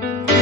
Bye.